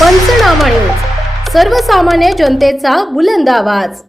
पंचनामा न्यूज. सर्वसामान्य जनतेचा बुलंद आवाज.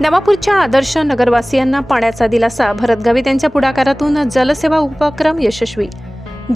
नवापूरच्या आदर्श नगरवासियांना पाण्याचा दिलासा भरतगावी त्यांच्या पुढाकारातून जलसेवा उपक्रम यशस्वी.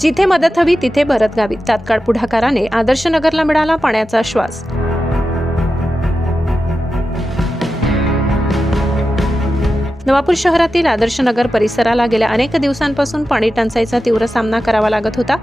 जिथे मदत हवी तिथे भरतगावी. तात्काळ पुढाकाराने आदर्श नगरला मिळाला पाण्याचा श्वास. नवापूर शहरातील आदर्श नगर परिसराला गेल्या अनेक दिवसांपासून पाणी टंचाईचा तीव्र सामना करावा लागत होता.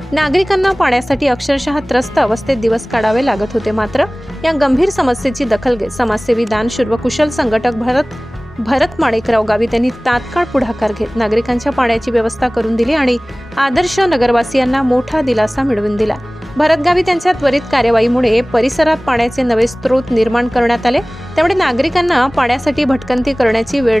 नागरिकांना पाण्यासाठी अक्षरशः त्रस्त अवस्थेत दिवस काढावे लागत होते मात्र या गंभीर समस्येची दखल घेत समाजसेवी दानशूर व कुशल संघटक भरत भरत माणिकराव गावी त्यांनी तात्काळ पुढाकार घेत नागरिकांच्या पाण्याची व्यवस्था करून दिली आणि आदर्श नगरवासियांना मोठा दिलासा मिळवून दिला. भरतगावी त्यांच्या त्वरित कार्यवाहीमुळे परिसरात पाण्याचे नवे स्रोत निर्माण करण्यात आले. त्यामुळे नागरिकांना पाण्यासाठी भटकंती करण्याची वेळ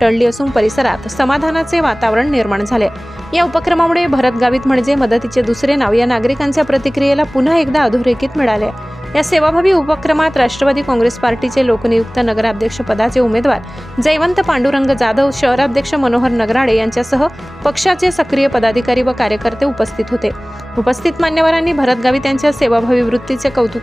टळली असून परिसरात समाधानाचे वातावरण निर्माण झाले. या उपक्रमामुळे भरतगावीत म्हणजे मदतीचे दुसरे नाव या नागरिकांच्या प्रतिक्रियेला पुन्हा एकदा अधोरेखित मिळाले. या सेवाभावी उपक्रमात राष्ट्रवादी काँग्रेस पार्टीचे लोकनियुक्त नगराध्यक्ष पदाचे उमेदवार जयवंत पांडुरंग जाधव शहराध्यक्ष मनोहर नगराडे यांच्यासह पक्षाचे सक्रिय पदाधिकारी व कार्यकर्ते उपस्थित होते. उपस्थित मान्यवरांनी भरतगावी त्यांच्या सेवाभावी वृत्तीचे कौतुक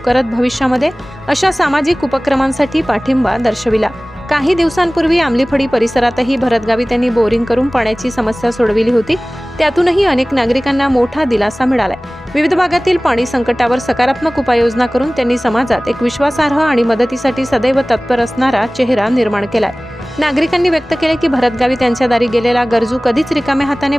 करत भविष्यामध्ये अशा सामाजिक उपक्रमांसाठी पाठिंबा दर्शविला. काही दिवसांपूर्वी आमलीफडी परिसरातही भरतगावी त्यांनी बोरिंग करून पाण्याची समस्या सोडविली होती. त्यातूनही अनेक नागरिकांना मोठा दिलासा मिळालाय. विविध भागातील पाणी संकटावर सकारात्मक उपाययोजना करून त्यांनी समाजात एक विश्वासार्ह आणि मदतीसाठी सदैव तत्पर असणारा चेहरा निर्माण केलाय. नागरिकांनी व्यक्त केले की भरतगावी त्यांच्या दारी गेलेला गरजू कधीच रिकाम्या हाताने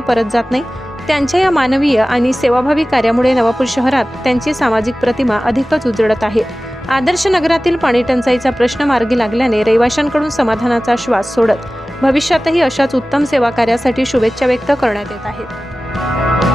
परत जात नाही. त्यांच्या या मानवीय आणि सेवाभावी कार्यामुळे नवापूर शहरात त्यांची सामाजिक प्रतिमा अधिकच उजळत आहे. आदर्श नगरातील पाणी टंचाईचा प्रश्न मार्गी लागल्याने रहिवाशांकडून समाधानाचा श्वास सोडत भविष्यातही अशाच उत्तम सेवा कार्यासाठी शुभेच्छा व्यक्त करण्यात येत आहेत.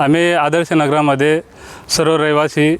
आम्ही आदर्श नगरामध्ये सर्व रहिवासी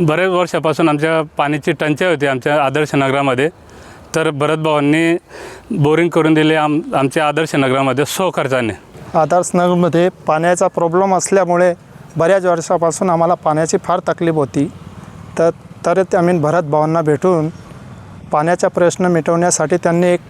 बरेच वर्षापासून आमच्या पाण्याची टंचाई होती आमच्या आदर्श नगरामध्ये. तर भरतभावांनी बोरिंग करून दिले आम आमच्या आदर्श नगरामध्ये सो खर्चाने आदर्श नगरमध्ये पाण्याचा प्रॉब्लेम असल्यामुळे बऱ्याच वर्षापासून आम्हाला पाण्याची फार तकलीफ होती. तर तर आम्ही भरतभावांना भेटून पाण्याचा प्रश्न मिटवण्यासाठी त्यांनी एक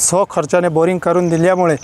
सो खर्चाने बोरिंग करून दिल्यामुळे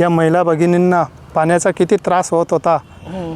या महिला भगिनींना पाण्याचा किती त्रास होत होता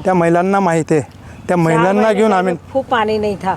त्या महिलांना माहिती आहे. त्या महिलांना घेऊन आम्ही खूप पाणी नहीं था.